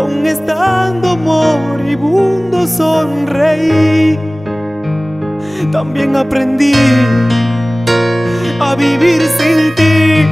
aún estando moribundo sonreí. También aprendí a vivir sin ti.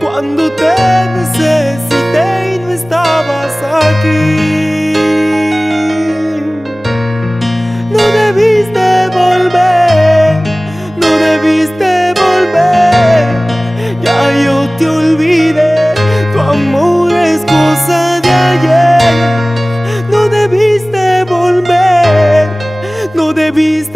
Cuando te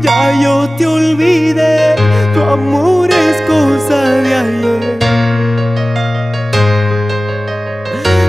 Ya yo te olvidé, tu amor es cosa de ayer.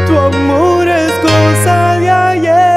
Tu amor es cosa de ayer.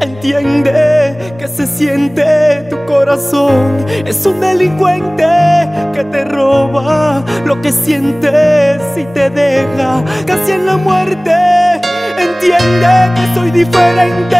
Entiende que se siente tu corazón. Es un delincuente que te roba lo que sientes y te deja casi en la muerte. Entiende que soy diferente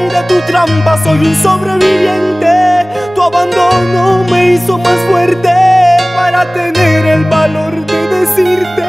y de tu trampa soy un sobreviviente. Tu abandono me hizo más fuerte para tener el valor de decirte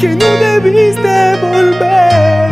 que no debiste volver,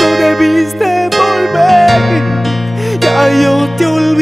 no debiste volver. Ya yo te olvidé,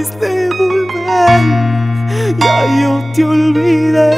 debiste volver. Ya yo te olvidé,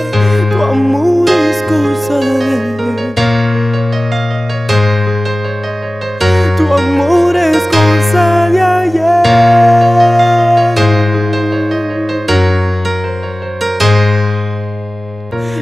tu amor es cosa de ayer. Tu amor es cosa de ayer.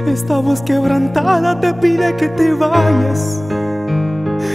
Esta voz quebrantada te pide que te vayas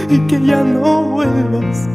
y que ya no vuelvas,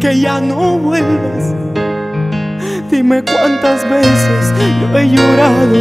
que ya no vuelvas. Dime cuántas veces yo he llorado,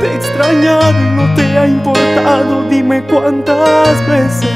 te he extrañado y no te ha importado. Dime cuántas veces.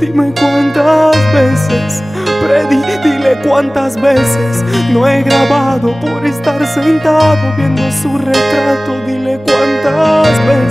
Dime cuántas veces, Freddy, dile cuántas veces no he grabado por estar sentado viendo su retrato. Dile cuántas veces,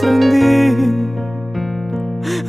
aprendí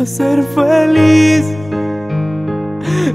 a ser feliz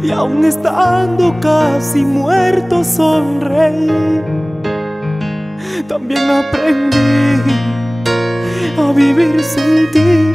y aún estando casi muerto sonreí. También aprendí a vivir sin ti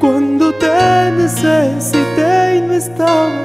cuando te necesité y no estabas